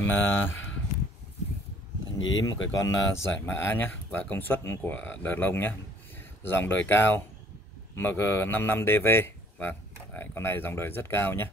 em ờ, uh, nhí một cái con uh, giải mã nhé và công suất của đời lông nhé dòng đời cao MG55DV và đấy, con này dòng đời rất cao nhé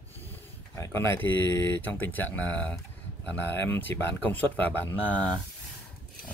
đấy, con này thì trong tình trạng là là, là em chỉ bán công suất và bán uh,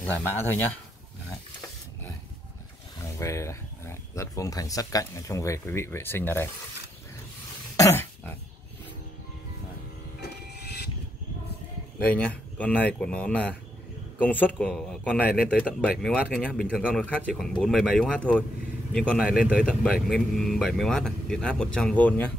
giải mã thôi nhá đấy. Đấy. về đấy. rất vuông thành sắc cạnh nói chung về quý vị vệ sinh là đẹp đây nhá. Con này của nó là công suất của con này lên tới tận 70W các nhá. Bình thường các con khác chỉ khoảng 40 mấy W thôi. Nhưng con này lên tới tận 70 70W này. Điện áp 100V nhá.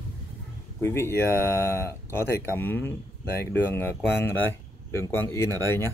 Quý vị uh, có thể cắm đây đường à, quang ở đây đường quang in ở đây nhá.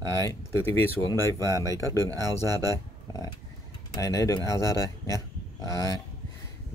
Đấy từ tivi xuống đây và lấy các đường ao ra đây. Đấy, đấy lấy đường ao ra đây nhá. Đấy.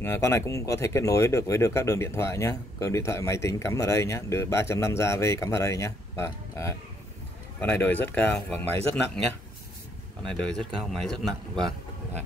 Ờ, con này cũng có thể kết nối được với được các đường điện thoại nhé, đường điện thoại máy tính cắm ở đây nhé, được 3.5 ra V cắm vào đây nhé, và đấy. con này đời rất cao và máy rất nặng nhé, con này đời rất cao máy rất nặng. Và đấy.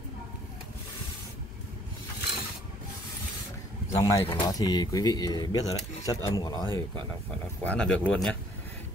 dòng này của nó thì quý vị biết rồi đấy. Chất âm của nó thì gọi là phải là quá là được luôn nhé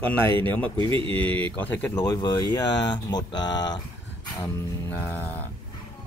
con này nếu mà quý vị có thể kết nối với ờ, một uh, um, uh,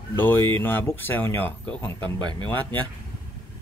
đôi loa xeo nhỏ cỡ khoảng tầm 70W nhé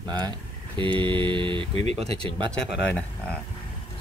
đấy thì quý vị có thể chỉnh bát chép ở đây này. À,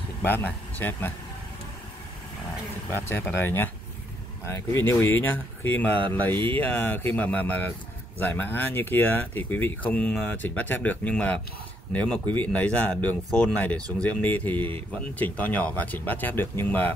chỉnh bát này chép này. À, chỉnh bát chép ở đây nhé đấy, quý vị lưu ý nhé khi mà lấy à, khi mà mà mà giải mã như kia thì quý vị không à, chỉnh bát chép được. Nhưng mà nếu mà quý vị lấy ra đường phone này để xuống diễm ni thì vẫn chỉnh to nhỏ và chỉnh bát chép được. Nhưng mà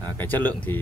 à, cái chất lượng thì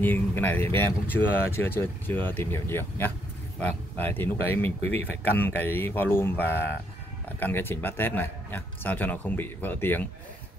như cái này thì bên em cũng chưa chưa chưa chưa tìm hiểu nhiều nhá vâng đấy thì lúc đấy mình quý vị phải căn cái volume và à, căn cái chỉnh bát test này nhá sao cho nó không bị vỡ tiếng.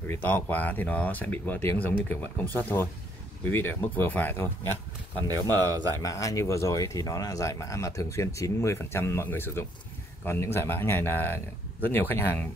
Bởi vì to quá thì nó sẽ bị vỡ tiếng giống như kiểu vận công suất thôi. Quý vị để mức vừa phải thôi nhá. Còn nếu mà giải mã như vừa rồi thì nó là giải mã mà thường xuyên 90% mọi người sử dụng. Còn những giải mã này là rất nhiều khách hàng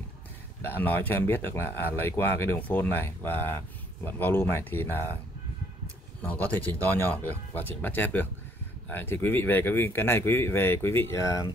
đã nói cho em biết được là à, lấy qua cái đường phone này và vận volume này thì là nó có thể chỉnh to nhỏ được và chỉnh bắt chép được. Đấy, thì quý vị về cái cái này quý vị về quý vị uh,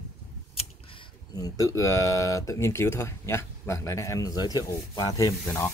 tự uh, tự nghiên cứu thôi nhá. Vâng đấy là em giới thiệu qua thêm về nó.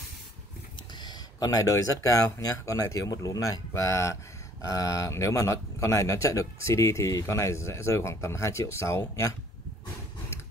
Con này đời rất cao nhá con này thiếu một lúm này. Và à, nếu mà nó con này nó chạy được CD thì con này sẽ rơi khoảng tầm 2 triệu 6 nhá.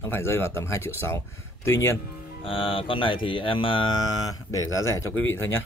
Nó phải rơi vào tầm 2 triệu 6 Tuy nhiên à, con này thì em à, để giá rẻ cho quý vị thôi nhá.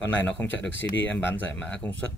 Con này nó không chạy được CD em bán giải mã công suất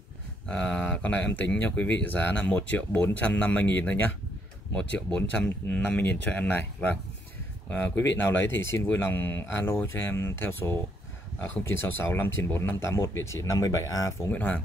à, con này em tính cho quý vị giá là 1 triệu 450 nghìn thôi nhá. 1 triệu 450 nghìn cho em này. Vâng. À, quý vị nào lấy thì xin vui lòng alo cho em theo số à, 0966 594 581 địa chỉ 57A phố Nguyễn Hoàng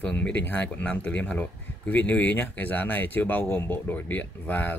phường Mỹ Đình 2 quận Nam Từ Liêm Hà Nội. Quý vị lưu ý nhé cái giá này chưa bao gồm bộ đổi điện và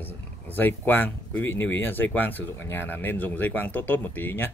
dây quang. Quý vị lưu ý là dây quang sử dụng ở nhà là nên dùng dây quang tốt tốt một tí nhé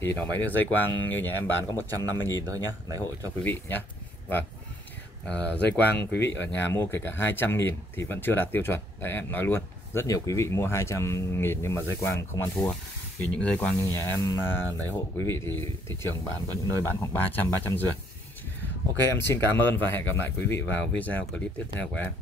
thì nó máy dây quang như nhà em bán có 150.000 thôi nhá. Lấy hộ cho quý vị nhé vâng à, dây quang quý vị ở nhà mua kể cả 200.000 thì vẫn chưa đạt tiêu chuẩn. Đấy em nói luôn rất nhiều quý vị mua 200.000 nhưng mà dây quang không ăn thua. Vì những dây quang như nhà em à, lấy hộ quý vị thì thị trường bán có những nơi bán khoảng 300 300 rưỡi. Ok em xin cảm ơn và hẹn gặp lại quý vị vào video clip tiếp theo của em.